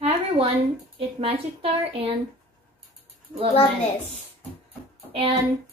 Hi everyone, it's Magic Star and Love Loveness. And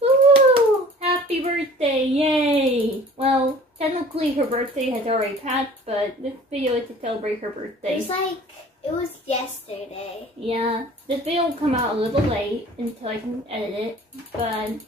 woo! Happy birthday! Yay! Well, technically her birthday has already passed, but this video is to celebrate her birthday. It's like it was yesterday. Yeah, this video will come out a little late until I can edit it, but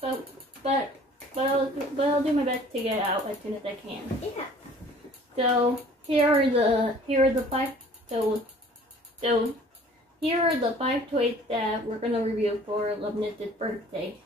but but but I'll, but I'll do my best to get it out as soon as I can. Yeah. So here are the here are the five so so here are the five toys that we're gonna review for Loveness's birthday.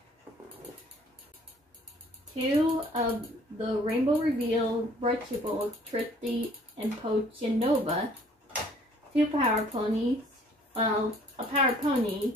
Two of the Rainbow Reveal Brushables, Trixie and Potion Nova. Two Power Ponies, well, a Power Pony,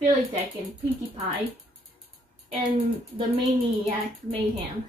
Billy Deck and Pinkie Pie, and the Maniac Mayhem.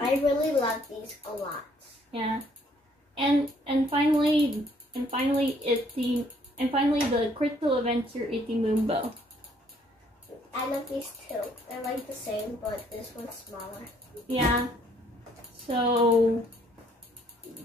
I really love these a lot. Yeah. And and finally and finally it's the and finally the Crystal Adventure is the Moonbow. I love these two. They're like the same, but this one's smaller. Yeah. So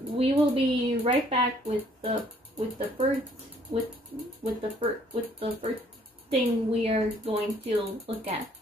we will be right back with the with the first with with the first with the first thing we are going to look at.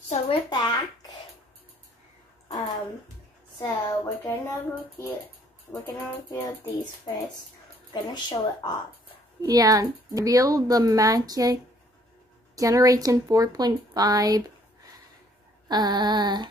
So we're back. Um, so we're gonna review. We're gonna reveal these first. We're gonna show it off. Yeah, reveal the magic generation 4.5 uh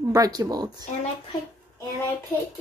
brushables. And I pick and I picked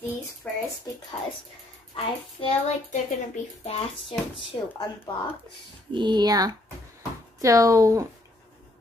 these first because I feel like they're gonna be faster to unbox. Yeah. So,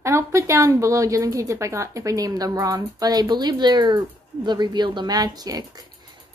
and I'll put down below just in case if I got if I named them wrong. But I believe they're the reveal the magic.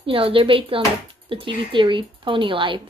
You know, they're based on the, the TV series Pony Life.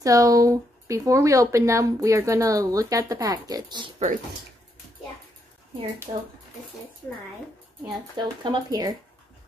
So before we open them, we are gonna look at the package first. Yeah. Here, so This is mine. yeah, so come up here,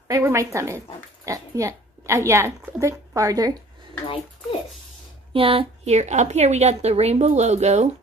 right where my thumb is. Yeah, yeah, uh, yeah, a bit farther. Like this. Yeah, here up here we got the rainbow logo.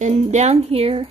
And down here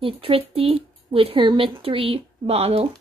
is Trixie with her mystery bottle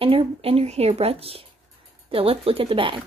and her and her hairbrush. So let's look at the back,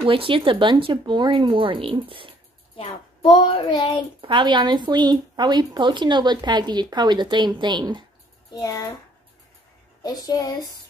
which is a bunch of boring warnings. yeah boring. Probably honestly, probably poaching Potion Nova's package is probably the same thing. Yeah. It's just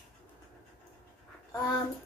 um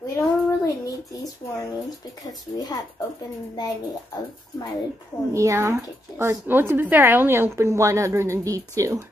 we don't really need these warnings because we have opened many of My Little Pony Yeah. packages. Well, to be fair, I only opened one other than these two.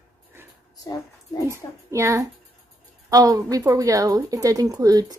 so let's go. Yeah. Oh, before we go, it does include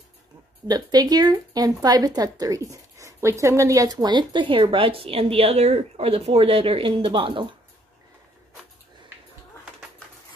the figure and five accessories, which I'm gonna guess one is the hairbrush and the other are the four that are in the bottle.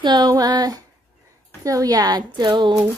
So, uh, so yeah, so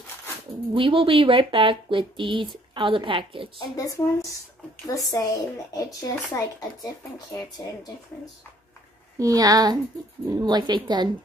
we will be right back with these out of the package. And this one's the same. It's just like a different character and difference. Yeah, like I said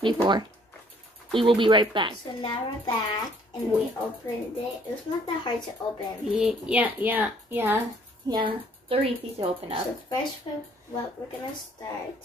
before, we will be right back. So now we're back and we opened it. It was not that hard to open. Yeah, yeah, yeah, yeah. They're easy to open up. So first what we're gonna start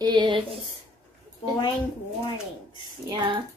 Is boring warnings. yeah,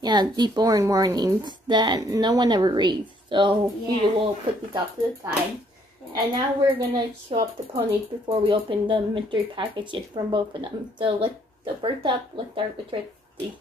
yeah. The boring warnings that no one ever reads. So we will put these off to the side. Yeah. And now we're gonna show up the ponies before we open the mystery packages from both of them. So let's so first up, let's start with Trixie.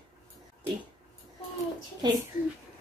Okay.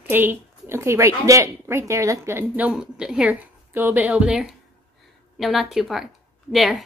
Okay, okay, right there, right there. That's good. No, here, go a bit over there. No, not too far. There,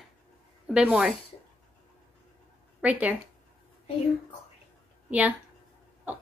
a bit more. Right there. Are you recording? Yeah. Oh,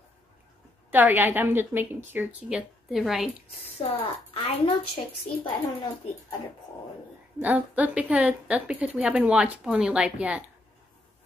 sorry guys. I'm just making sure to get it right. So I know Trixie, but I don't know the other pony. No, that's because that's because we haven't watched Pony Life yet.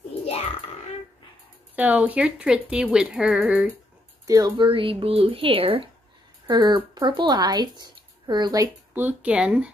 Yeah. So here's Trixie with her silvery blue hair, her purple eyes, her light blue skin,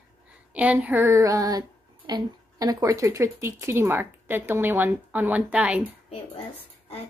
and her uh, and and of course her Trixie cutie mark that's the only one on one side. It was uh.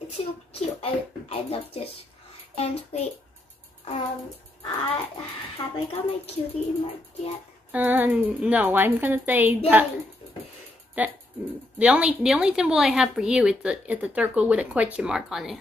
It's so cute. I I love this. And wait, um, I have I got my cutie mark yet? Um, no, I'm gonna say that, Yay! that the only the only symbol I have for you is the is the circle with a question mark on it.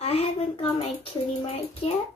I haven't got my cutie mark yet,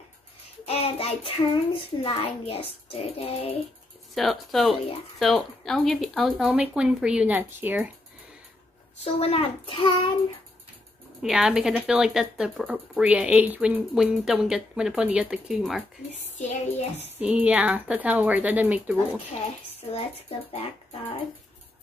and I turned nine yesterday. So So so yeah. so I'll give you I'll I'll make one for you next year. So when I'm ten, Yeah, because I feel like that's the appropriate age when when someone gets when a pony gets the cutie mark. you serious? Yeah, that's how it works. I didn't make the rules. Okay, so let's go back on,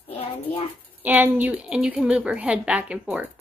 and yeah, And you and you can move her head back and forth.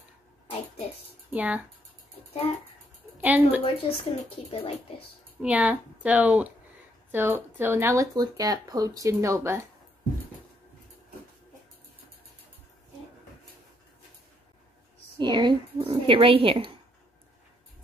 like this, Yeah, that. and we're just gonna keep it like this. yeah. So so so now let's look at Potion Nova. Here, here, right here.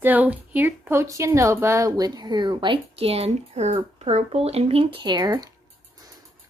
So here's Potion Nova with her white skin, her purple and pink hair,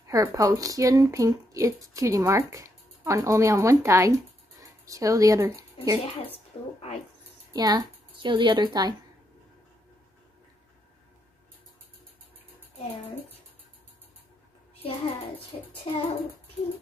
her potion pink it's cutie mark on only on one side. Show the other And she has blue eyes. Yeah, show the other side. And she has her tail pink.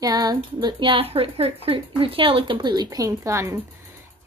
Yeah, the, yeah, her, her her her tail is completely pink on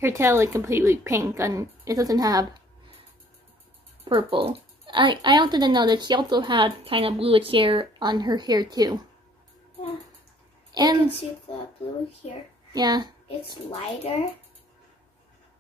her tail is completely pink on it doesn't have purple. I I also didn't know that she also had kind of bluish hair on her hair too. Yeah. You can And see the blue here. yeah, It's lighter.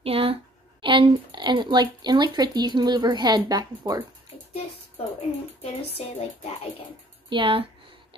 yeah. And and like in like Trixie you can move her head back and forth. Like this, but we're gonna say like that again. Yeah.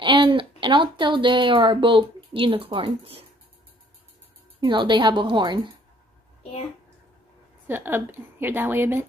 And and although they are both unicorns, you know, they have a horn. Yeah. So uh, here that way a bit.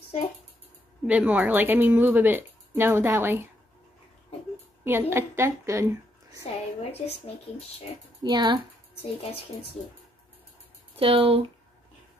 Say. A bit more. Like I mean move a bit. No, that way. Yeah, Yeah. That, that's good. Sorry, we're just making sure Yeah. so you guys can see. So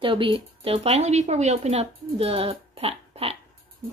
they'll be so finally before we open up the pat pat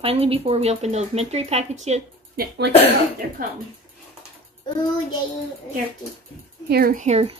finally before we open those mystery packages, yeah, let's see what there comes. Ooh, yay! Here. Here here.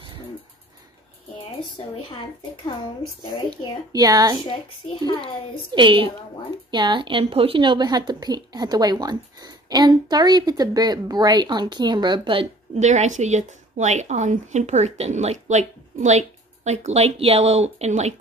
Here, so we have the combs. They're right here. Yeah, Trixie has the Eight. yellow one. yeah, and Potion Nova had the pink, had the white one. And sorry if it's a bit bright on camera, but they're actually just light on in person, like like like like light yellow and like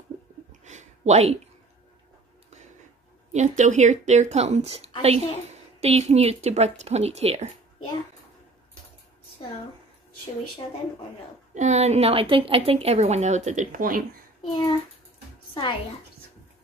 white. Yeah, so here there comes. I That, can't. that you can use to brush the pony's hair. Yeah. So, should we show them or no? Uh, no, I think I think everyone knows at this point. Yeah. Sorry.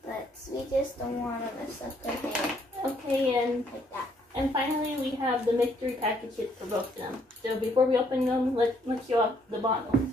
But we just don't want to mess up their hair Okay, and like that. and finally we have the mystery packages for both of them. So before we open them, let let's show off the bottles.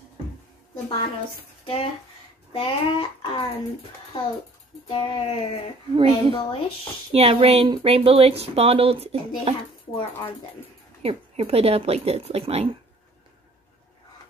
The bottles, they're, they're, um, po- they're Rain- rainbowish. Yeah, rain rainbowish bottles. And they Uh, have four on them. here, here, put it up like this, like mine.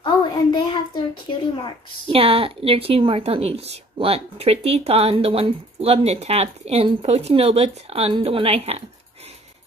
Oh, and they have their cutie marks. Yeah, their cutie marked on each one. Trixie's on the one Loveness has, and Potion Nova's on the one I have.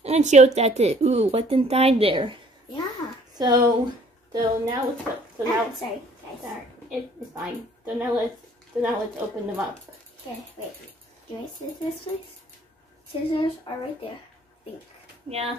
And it shows that the ooh, what's inside there. Yeah. So, so now let's go. So now Ah, sorry. Sorry, it, it's fine. So now let's so now let's open them up. Okay, wait. Give me scissors, please. Scissors are right there. I think. Yeah.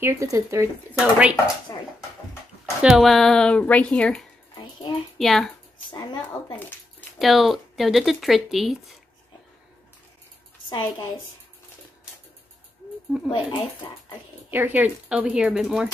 Here's the scissors. So right, Sorry. so uh, right here. Right here. Yeah. So I'm gonna open it. So so this is Trixie's. Sorry, guys. Wait, I forgot. Okay. Here, here, over here a bit more.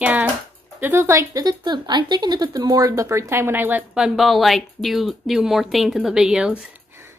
Yeah. This is like this is the I'm thinking this is the more the first time when I let Funball like do do more things in the videos.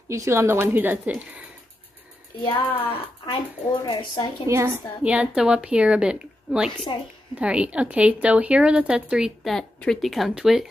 Usually I'm the one who does it. Yeah, I'm older, so I can Yeah, do stuff. Uh, yeah. So up here a bit like oh, Sorry. Sorry. Okay, so here are the accessories that Trixie comes with.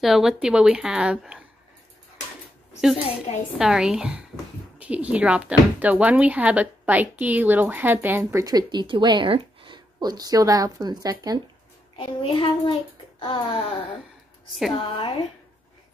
So let's see what we have. Oops. Sorry, guys. Sorry. He, he dropped them. So one we have a spiky little headband for Trixie to wear. We'll show that up in a second. And we have like a star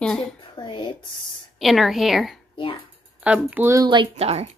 Yeah. to put. In her hair. Yeah. A blue light star.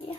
Yeah.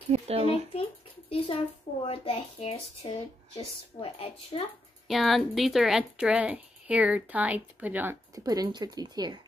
Okay, And I think these are for the hairs to just for extra. yeah, these are extra hair ties to put on to put in Trixie's hair.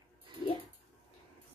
Yeah.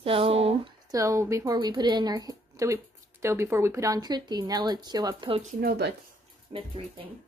So, so before we put it in our, so we, so before we put on Trixie, now let's show up Potion Nova's mystery thing.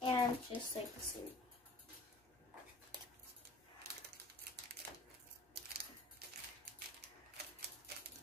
And, just like the suit.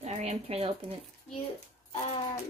Sorry, I'm trying to open it. You, um,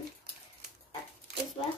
uh, as well?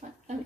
What? Um,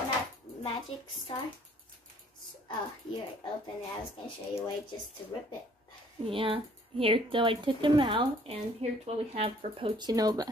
Ma magic star? Oh, you're open it. I was going to show you a way just to rip it. Yeah. Here, so I took them out, and here's what we have for Potion Nova.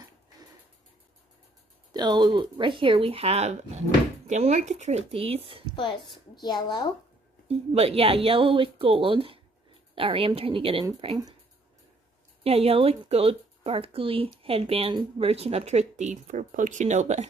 So, right here we have similar to Trithy's, But it's yellow. but yeah, yellow with gold. Sorry, I'm trying to get in frame. Yeah, yellow with gold sparkly headband version of Trithy for Potion Nova.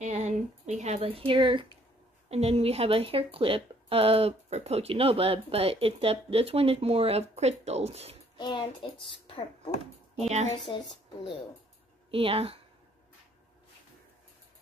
And we have a hair, and then we have a hair clip uh, for Potion Nova, but it's a, this one is more of crystals. And it's purple. And Yeah. hers is blue. Yeah.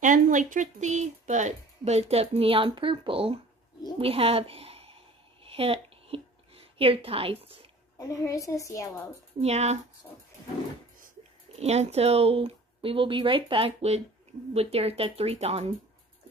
And like Trithy, but but it's a neon purple. Yeah. We have ha- hair ties. And hers is yellow. Yeah. So And so we will be right back with with their accessories on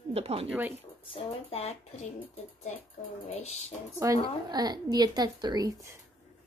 the pony. Right. so we're back putting the decorations On on. uh, the accessories.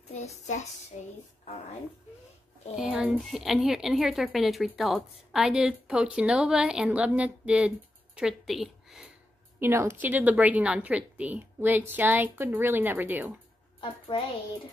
The accessories on. And and here and here's our finished results. I did Potion Nova and Loveness did Trithy. You know, she did the braiding on Trithy, which I could really never do. a braid.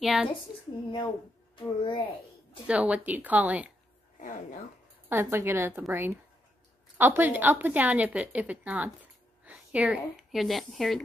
Yeah, This is no braid. so what do you call it? I don't know. Let's look at it as a braid. I'll put I'll put down if it if it's not. Here here da- here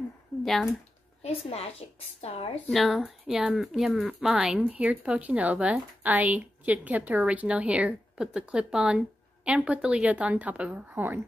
down. Here's magic stars. No, yeah, yeah, mine. Here's Potion Nova. I just kept her original hair, put the clip on, and put the leads on top of her horn.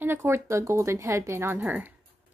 And of course the golden headband on her.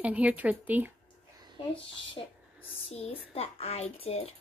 And here Trithy. Here's sh- C's that I did.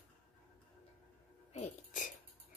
Wait.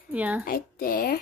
Yeah, Right there.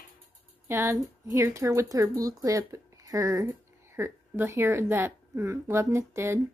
yeah. Here's her with her blue clip, her her the hair that mm, Loveness did.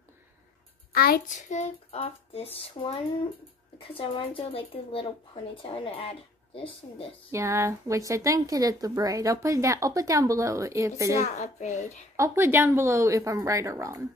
I took off this one because I wanted to like a little ponytail and add this and this. Yeah, which I think it is the braid. I'll put it down. I'll put down below if It's it is. not a braid. I'll put down below if I'm right or wrong.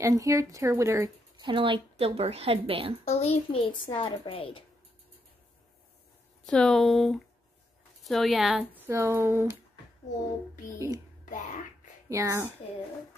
And here's her with her kind of like silver headband. Believe me, it's not a braid. So, so yeah, so We'll be back. yeah,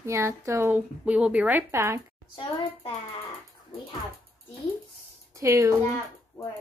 yeah. So we will be right back So we're back. We have these two. that were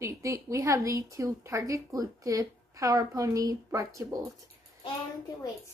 the, the we have the two Target glue tip Power Pony brushables. and the wait,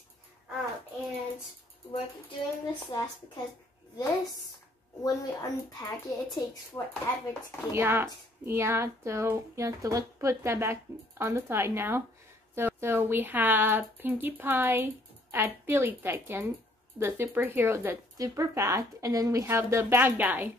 um, and we're doing this last because this, when we unpack it, it takes forever to get Yeah. out. Yeah, so yeah, so let's put that back on the side now. So so we have Pinkie Pie at Fili-Second, the superhero that's super fast, and then we have the bad guy,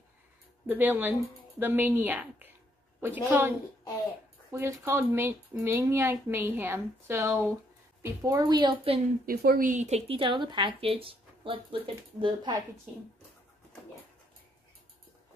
the villain, the maniac, is called Maniac. which is called Ma- Maniac Mayhem. So before we open, before we take these out of the package, let's look at the packaging.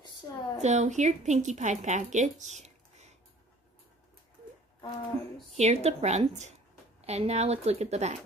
So, So here's Pinkie Pie package. um, Here's the front, and now let's look at the back.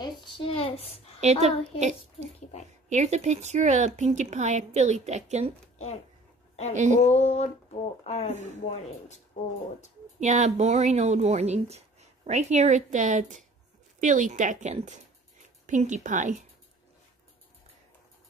It's just, It's oh, a here's it, Pinkie Pie. here's a picture of Pinkie Pie at Fili-Second. And, and, And- old, bo- um, warnings, old. Yeah, boring old warnings. Right here is that Fili-Second, Pinkie Pie.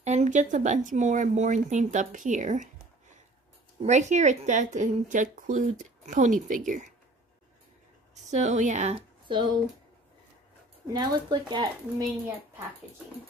And just a bunch more boring things up here. Right here it says it includes pony figure. So yeah, so now let's look at Maniac packaging.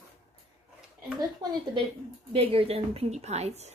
And this one is a bit bigger than Pinkie Pie's.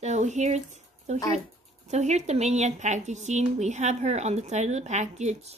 So here's so here's so here's the Maniac packaging. We have her on the side of the package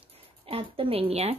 at the Maniac.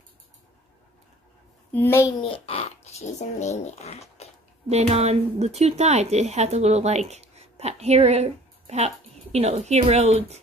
Maniac. She's a maniac. Then on the two sides, it has a little like pa- hero, pa- you know, heroes,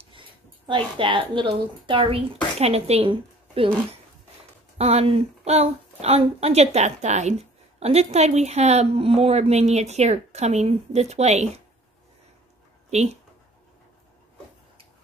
like that little starry kind of thing. Boom. On well, on on just that side. On this side, we have more minions here coming this way. See?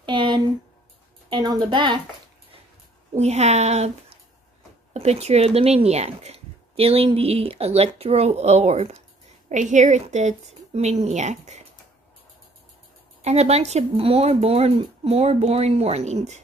And and on the back, we have a picture of the maniac dealing the electro orb. Right here it says maniac. and a bunch of more boring, more boring warnings.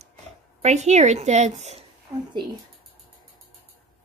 Right here it says, let's see,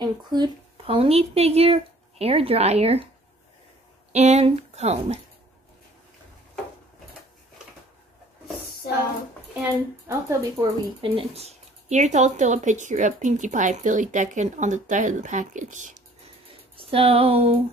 include pony figure, hair dryer, and comb. So, um, And also before we finish, here's also a picture of Pinkie Pie Philly Deccan on the side of the package. So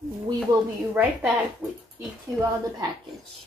we will be right back with the two out of the package.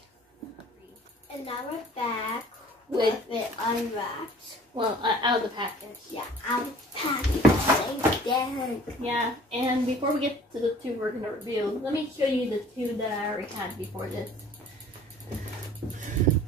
and now we're back With with it unwrapped. Well, uh, out of the package. Yeah, I'm packing again. Yeah, and before we get to the two we're gonna reveal, let me show you the two that I already had before this.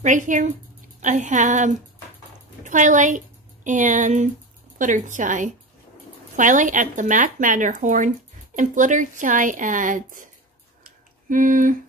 Right here, I have Twilight and Fluttershy. Twilight at the Masked Matter-Horn, and Fluttershy at hmm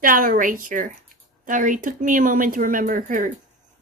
Saddle Rager. Sorry, took me a moment to remember her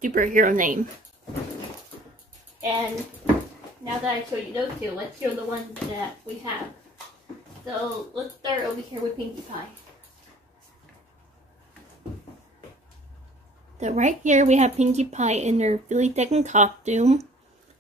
superhero name. And now that I showed you those two, let's show the ones that we have. So let's start over here with Pinkie Pie. So right here we have Pinkie Pie in her Philly Deccan costume,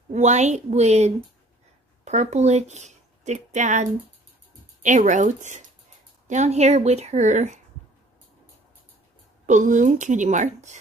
white with purplish zigzag arrows. Down here with her balloon cutie marks,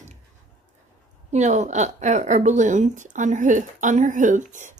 you know, uh, or balloons on her on her hooves.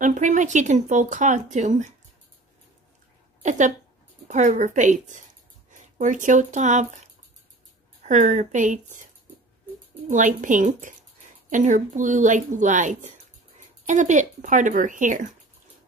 I'm pretty much she's in full costume, except part of her face, where it shows off her face light pink and her blue light blue eyes, and a bit part of her hair,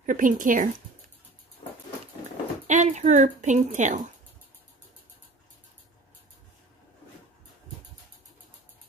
her pink hair, and her pink tail.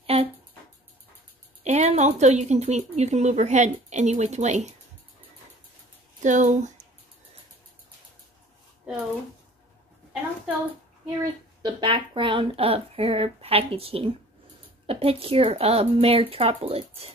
And and also you can tweet, you can move her head any which way. So, so, and also here is the background of her packaging. A picture of Metropolis.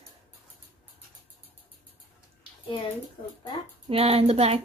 And go back. Yeah, in the back,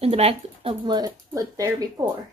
in the back of what was there before.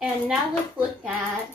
And now let's look at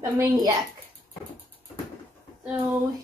the maniac. So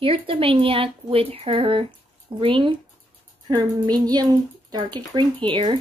here's the maniac with her green, her medium darkish green hair,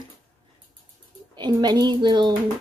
and many little,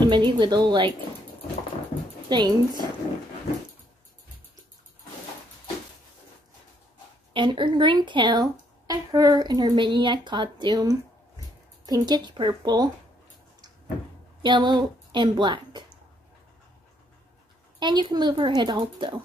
many little like things. And her green tail, and her in her maniac costume, pinkish purple, yellow, and black. And you can move her head also.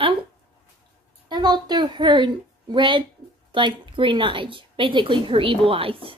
Um, and also her red, like green eyes, basically her evil eyes.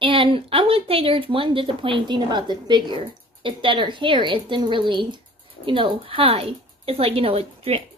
And I'm gonna say there's one disappointing thing about the figure. It's that her hair isn't really, you know, high. It's like you know, it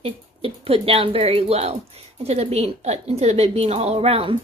it it's put down very low instead of being uh, instead of it being all around,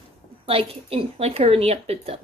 like in like her in the episode.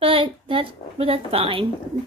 But that's but that's fine.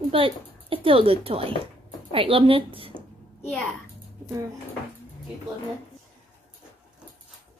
But it's still a good toy, right, Loveness? Yeah. Mm. Cute Loveness.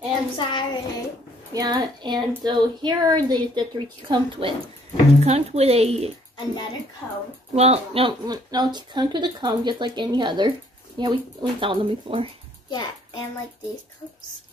I'm sorry. yeah, and so here are the accessories she comes with. She comes with a Another cone. well, no, no, she comes with a comb just like any other. Yeah, we we saw them before. Yeah, and like these combs.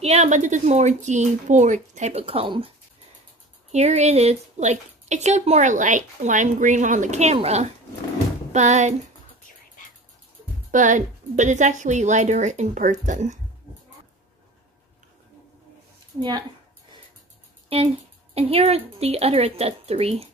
Yeah, but this is more G4 type of comb. Here it is, like, it shows more like lime green on the camera, but, I'll be right back. but, but it's actually lighter in person. Yeah. And, and here are the other accessory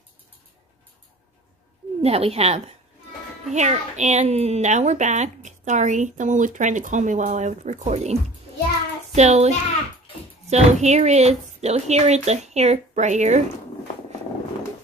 that we have. Here, and now we're back. Sorry, someone was trying to call me while I was recording. Yes. So- back. So here is so here is a hair sprayer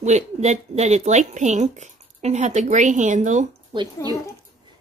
with that that is light pink and has a gray handle with you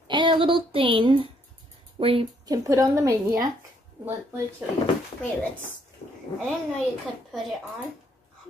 and a little thing where you can put on the maniac. Let let's show you. Wait, let's. I didn't know you could put it on.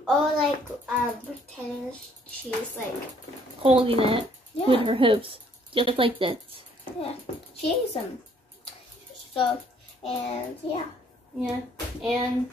Oh, like um, pretending she's like. Holding it with her hoops. Just like this. Yeah. She's um. So and yeah. Yeah. And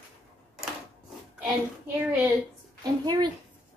and here is And here is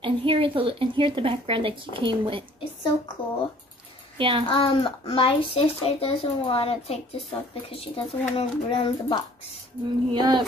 and here is the and here's the background that you came with. It's so cool. Yeah. Um, my sister doesn't want to take this off because she doesn't want to ruin the box. Yeah.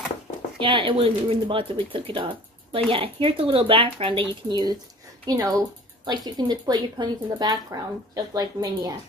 Yeah, it wouldn't ruin the box if we took it off. But yeah, here's a little background that you can use. You know, like you can display your ponies in the background, just like Maniac.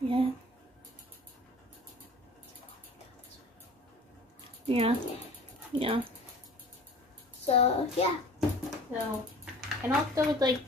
Yeah. Yeah. Yeah. So yeah. So, and also it's like,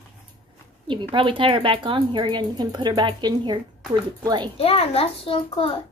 if you probably tie her back on here again, you can put her back in here for display. Yeah, and that's so cool.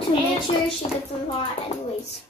To make sure she doesn't fall out anyways.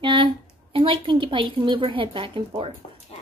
Yeah, and like Pinkie Pie, you can move her head back and forth. Yeah.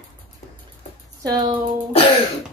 So,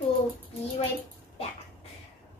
We'll be right back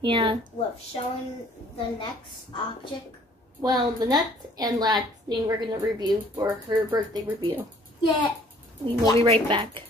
yeah. with showing the next object. Well, the next and last thing we're gonna review for her birthday review. Yeah. We will be right back.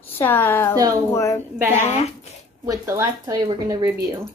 So, So, we're back. back. with the last toy we're gonna review.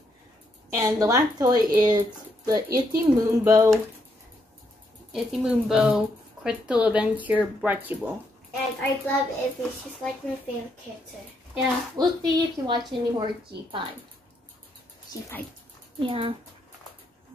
And the last toy is the Izzy Moonbow Izzy Moonbow Crystal Adventure Brushable. And I love Izzy. She's like my favorite character. Yeah, we'll see if you watch any more G5. She's like, Yeah.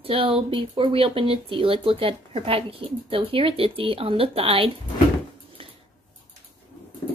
So before we open Izzy, let's look at her packaging. So here is Izzy on the side.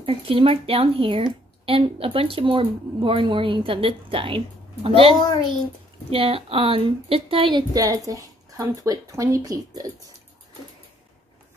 Her cutie mark down here. And a bunch of more boring warnings on this side. On this boring. Yeah, on this side it says it comes with 20 pieces.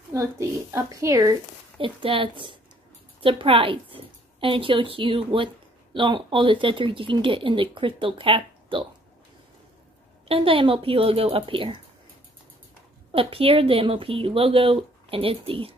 Let's see, up here it says surprise, and it shows you what all, all the accessories you can get in the crystal capsule. And the MLP logo up here. Up here, the MLP logo and Izzy.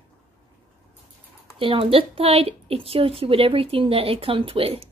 Then on this side, it shows you with everything that it comes with.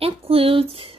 Includes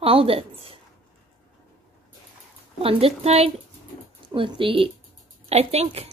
all this. On this side, let's see, I think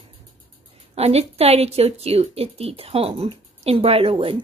on this side it shows you it's the home in Bridlewood.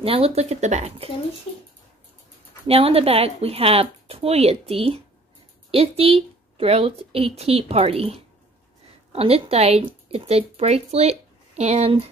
Now let's look at the back. Let me see. Now on the back we have Toy Izzy. Izzy throws a tea party. On this side it says bracelet and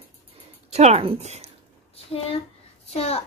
charms. So, so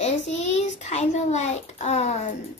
Izzy's kind of like um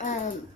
um.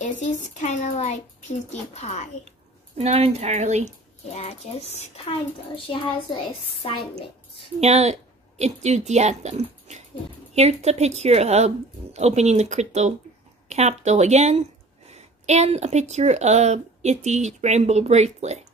Izzy's kind of like Pinkie Pie. Not entirely. Yeah, just kind of. She has an assignment. Yeah, enthusiasm. Here's the picture of opening the crystal capsule again, and a picture of Izzy's rainbow bracelet,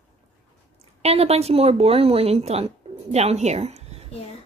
and a bunch of more boring warnings on down here, Yeah.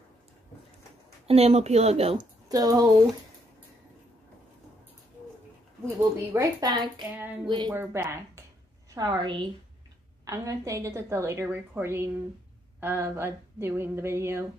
and the MLP logo. So we will be right back, And with we're back. Sorry. I'm gonna say this is a later recording of us doing the video.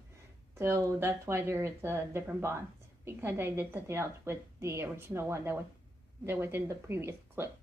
So that's why there is a different box. Because I did something else with the original one that was that was in the previous clip.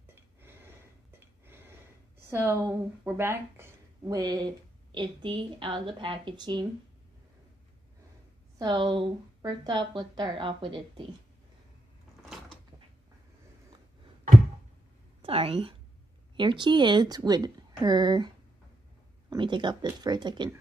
So we're back with Izzy out of the packaging. So first up, let's start off with Izzy. Sorry. Here she is with her. Let me take off this for a second.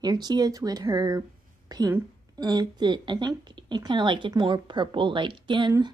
Here she is with her pink. It's, it, I think it's kind of like it's more purple like skin.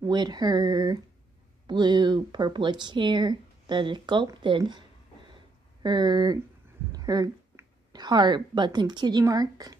With her blue purplish hair that is sculpted. Her her heart button cutie mark.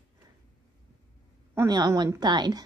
Only on one side.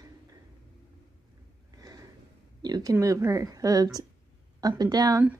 You can move her hooves up and down.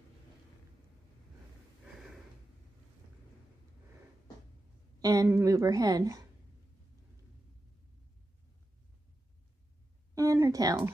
And move her head. And her tail.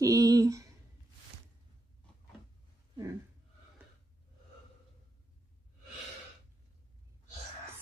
She. Hmm.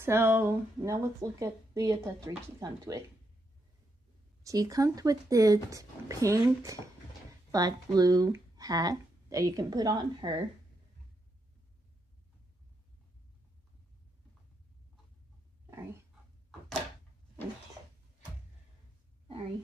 So now let's look at the she comes with. She comes with this pink slash blue hat that you can put on her. Sorry. Sorry.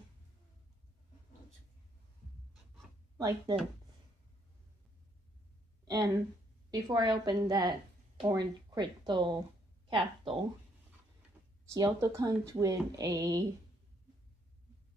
Like this. And before I open that orange crystal capsule, she also comes with a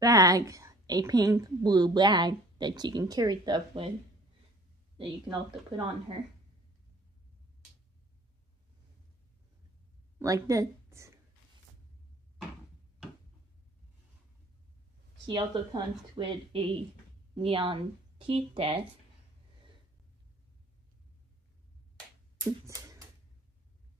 bag, a pink blue bag that she can carry stuff with that you can also put on her. Like this. She also comes with a neon teeth test.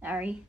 Sorry.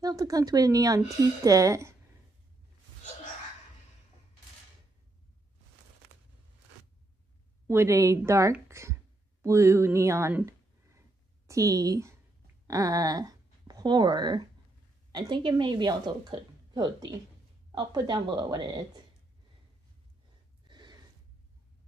She also comes with a neon teeth. With a dark blue neon T uh horror. I think it may be also Coty. I'll put down below what it is.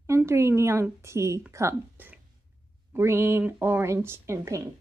And three neon tea cups. Green, orange, and pink.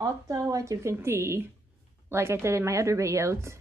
Also, as you can see, like I said in my other videos,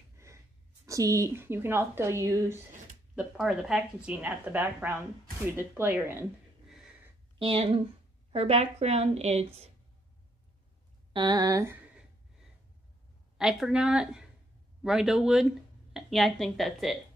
she, you can also use the part of the packaging as the background to display her in. And her background is uh, I forgot Bridlewood. Yeah, I think that's it.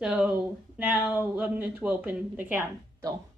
So now I'm going to open the candle.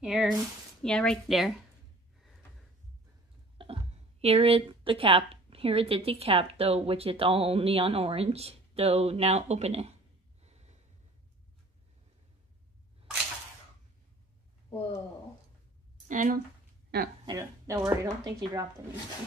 Here, yeah, right there. Here is the cap. Here is the cap, though, which is all neon orange. So now open it. Whoa. I don't. No, I don't. Don't worry. I don't think you dropped anything.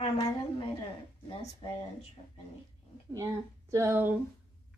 I might have made a mess, but I didn't drop anything. Yeah. So,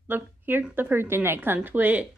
look. Here's the person that comes with,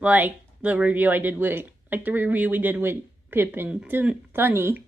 like the review I did with, like the review we did with Pip and Sunny.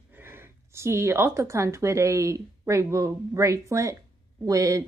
She also comes with a rainbow bracelet with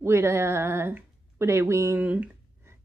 with a with a wing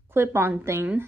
clip-on thing.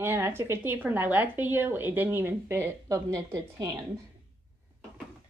And as you can see from that last video, it didn't even fit Loveness's hand.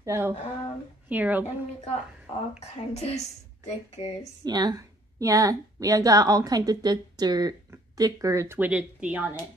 So, Um, here, and we got all kinds of stickers. yeah, yeah, we got all kinds of sticker, stickers with it D on it.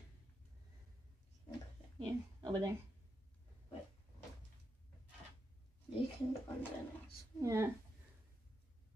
Yeah, over there. You can put. Yeah.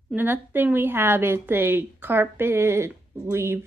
The next thing we have is a carpet leaf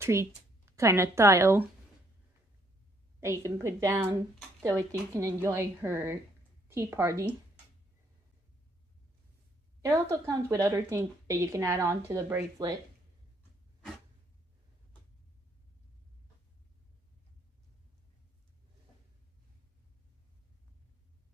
tree kind of tile that you can put down so that you can enjoy her tea party. It also comes with other things that you can add on to the bracelet.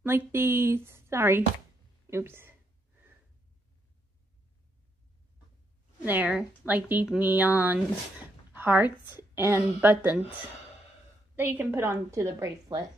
Like these, sorry, oops. There, like these neon hearts and buttons that you can put onto the bracelet.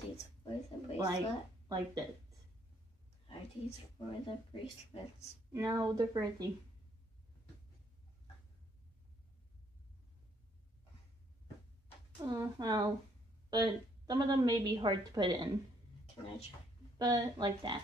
These for the bracelet? Like- Like this. Are these for the bracelets? No, they're pretty. Uh, well, but some of them may be hard to put in, Can I try? but like that.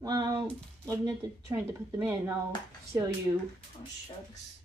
Well, looking at the trying to put them in, I'll show you. Oh, shucks.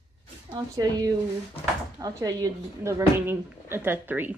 I'll show you. I'll show you the remaining uh, accessories.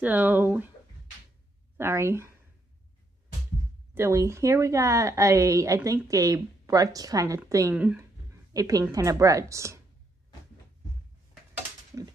So, sorry. So we here we got a I think a brush kind of thing, a pink kind of brush. Oops.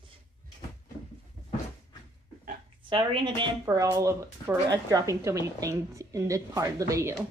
Sorry in advance for all of for us dropping so many things in this part of the video.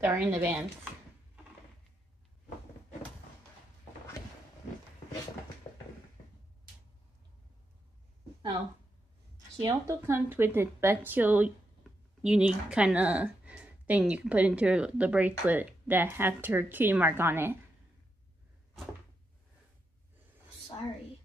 Sorry in advance. Oh, she also comes with a special, unique kind of thing you can put into the bracelet that has her cutie mark on it. Sorry.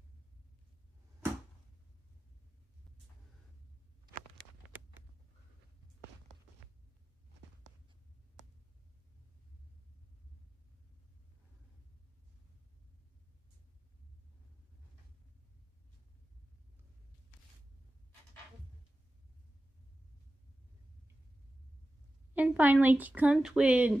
And finally, it comes with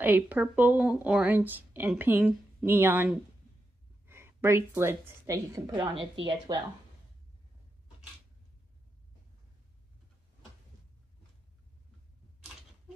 a purple, orange, and pink neon bracelets that you can put on Izzy as well.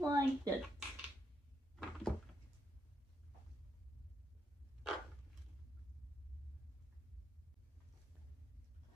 Like this.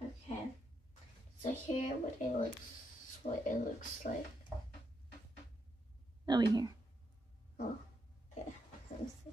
Okay. So here what it looks what it looks like. Over here. Oh, okay. Let me see.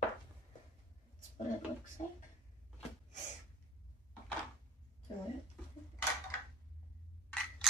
That's what it looks like.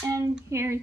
And here's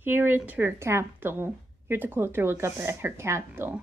here is her capital. Here's a closer look up at her capital.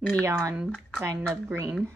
Neon kind of green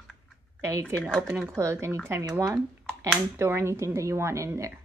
that you can open and close anytime you want and store anything that you want in there.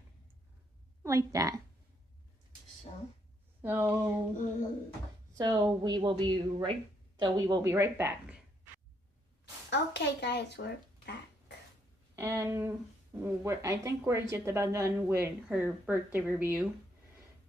Like that. So, So so we will be right so we will be right back. okay, guys, we're back. And we're I think we're just about done with her birthday review.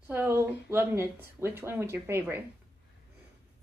So Loveness, which one was your favorite?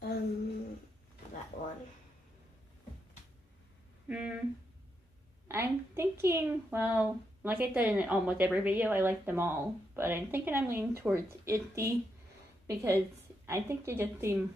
Um, that one. Hmm. I'm thinking, well, like I said in almost every video, I like them all. But I'm thinking I'm leaning towards Izzy because I think they just seem,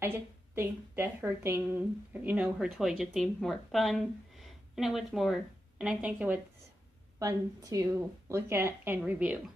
I just think that her thing, you know, her toy just seemed more fun. And it was more, and I think it was fun to look at and review.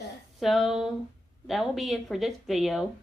Yeah. So that will be it for this video.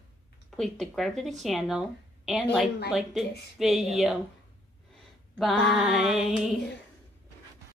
Please subscribe to the channel and, And like, like like this this video. video. Bye. Bye.